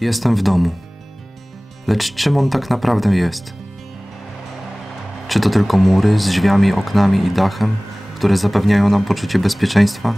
Jestem w domu. Lecz czym on tak naprawdę jest? Czy to tylko mury z drzwiami, oknami i dachem, które zapewniają nam poczucie bezpieczeństwa?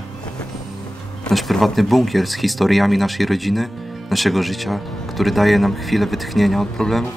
Nasz prywatny bunkier z historiami naszej rodziny, naszego życia, który daje nam chwilę wytchnienia od problemów?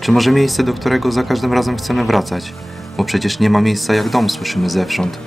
Czy może miejsce, do którego za każdym razem chcemy wracać, bo przecież nie ma miejsca jak dom, słyszymy zewsząd.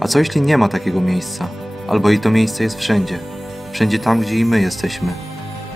A co jeśli nie ma takiego miejsca? Albo i to miejsce jest wszędzie. Wszędzie tam, gdzie i my jesteśmy.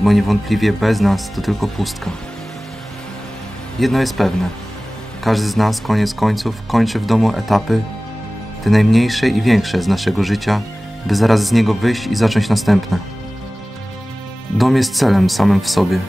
Bo niewątpliwie bez nas to tylko pustka. Jedno jest pewne. Każdy z nas koniec końców kończy w domu etapy, te najmniejsze i większe z naszego życia, by zaraz z niego wyjść i zacząć następne. Dom jest celem samym w sobie.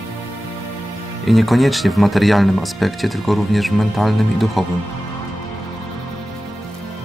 I niekoniecznie w materialnym aspekcie, tylko również w mentalnym i duchowym.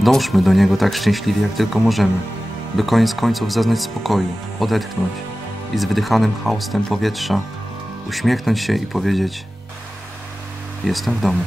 Dążmy do niego tak szczęśliwie, jak tylko możemy, by koniec końców zaznać spokoju, odetchnąć i z wydychanym haustem powietrza uśmiechnąć się i powiedzieć: Jestem w domu.